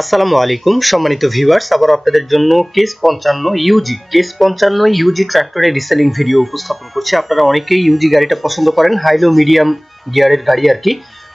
আসসালামু আলাইকুম, সম্মানিত ভিউয়ার্স আবার আপনাদের জন্য কেস পঞ্চান্ন ইউজি কেস পঞ্চান্ন ইউজি ট্র্যাক্টরের রিসেলিং ভিডিও উপস্থাপন করছি। আপনারা অনেকেই ইউজি গাড়িটা পছন্দ করেন হাইলো মিডিয়াম গিয়ারের গাড়ি আর কি।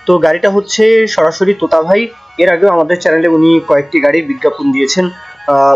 তো গাড়িটা হচ্ছে সরাসরি তোতা ভাই, এর আগেও আমাদের চ্যানেলে উনি কয়েকটি গাড়ির বিজ্ঞাপন দিয়েছেন।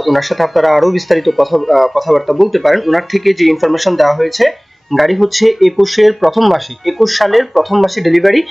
ওনার সাথে আপনারা আরও বিস্তারিত কথা কথাবার্তা বলতে পারেন। ওনার থেকে যে ইনফরমেশন দেওয়া হয়েছে গাড়ি হচ্ছে একুশের প্রথম মাসে, একুশ সালের প্রথম মাসে ডেলিভারি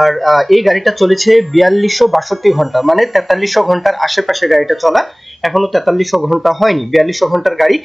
আর এই গাড়িটা চলেছে বিয়াল্লিশশো বাষট্টি ঘণ্টা মানে তেতাল্লিশশো ঘণ্টার আশেপাশে গাড়িটা চলা। এখনও তেতাল্লিশশো ঘণ্টা হয়নি, বিয়াল্লিশশো ঘণ্টার গাড়ি।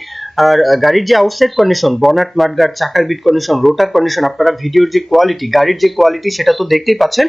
আর গাড়ির যে আউটসাইড কন্ডিশন বনাট মাঠগার্ড চাকার বিট কন্ডিশন রোটার কন্ডিশন আপনারা ভিডিওর যে কোয়ালিটি গাড়ির যে কোয়ালিটি সেটা তো দেখতেই পাচ্ছেন।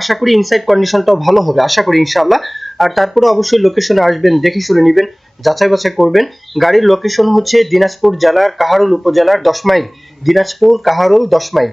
আশা করি ইনসাইড কন্ডিশনটাও ভালো হবে, আশা করি ইনশাআল্লাহ। আর তারপরে অবশ্যই লোকেশনে আসবেন, দেখে শুনে নেবেন, যাচাই বাছাই করবেন। গাড়ির লোকেশন হচ্ছে দিনাজপুর জেলার কাহারুল উপজেলার দশ মাইল। দিনাজপুর কাহারুল দশ মাইল।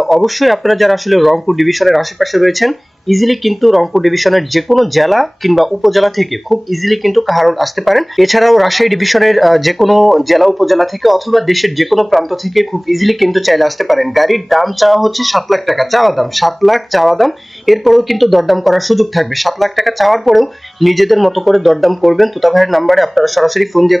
অবশ্যই আপনারা যারা আসলে রংপুর ডিভিশনের আশেপাশে রয়েছেন ইজিলি কিন্তু রংপুর ডিভিশনের যে কোনো জেলা কিংবা উপজেলা থেকে খুব ইজিলি কিন্তু কাহারুল আসতে পারেন। এছাড়াও রাজশাহী ডিভিশনের যে কোনো জেলা উপজেলা থেকে অথবা দেশের যে কোনো প্রান্ত থেকে খুব ইজিলি কিন্তু চাইলে আসতে পারেন। গাড়ির দাম চাওয়া হচ্ছে সাত লাখ টাকা, চাওয়া দাম, সাত লাখ চাওয়া দাম। এরপরেও কিন্তু দরদাম করার সুযোগ থাকবে। সাত লাখ টাকা চাওয়ার পরেও নিজেদের মতো করে দরদাম করবেন। তোতা ভাইয়ের নাম্বারে আপনারা সরাসরি ফোন দিয়ে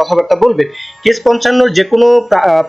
কথাবার্তা বলবেন। কেস পঞ্চান্নর যে কোনো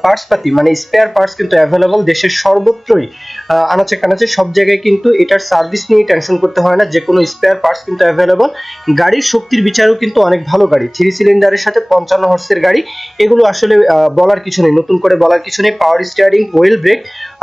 পার্টস পাতি মানে স্পেয়ার পার্টস কিন্তু অ্যাভেলেবল দেশের সর্বত্রই আনাচে কানাচে সব জায়গায় কিন্তু এটার সার্ভিস নিয়ে টেনশন করতে হয় না যে কোনো স্পেয়ার পার্টস কিন্তু অ্যাভেলেবল গাড়ির শক্তির বিচারেও কিন্তু অনেক ভালো গাড়ি। থ্রি সিলিন্ডারের সাথে পঞ্চান্ন হর্সের গাড়ি। এগুলো আসলে বলার কিছু নেই, নতুন করে বলার কিছু নেই। পাওয়ার স্টিয়ারিং ওয়েল ব্রেক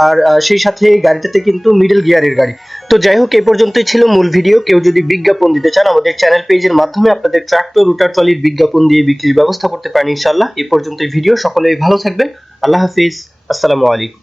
আর সেই সাথে এই গাড়িটাতে কিন্তু মিডল গিয়ারের গাড়ি। তো যাই হোক এই পর্যন্তই ছিল মূল ভিডিও কেউ যদি বিজ্ঞাপন দিতে চান, আমাদের চ্যানেল পেজের মাধ্যমে আপনাদের ট্রাক্টর রুটার ট্রলির বিজ্ঞাপন দিয়ে বিক্রির ব্যবস্থা করতে পারেন ইনশাল্লাহ এ পর্যন্তই ভিডিও সকলেই ভালো থাকবেন। আল্লাহ হাফিজ। আসসালামু আলাইকুম।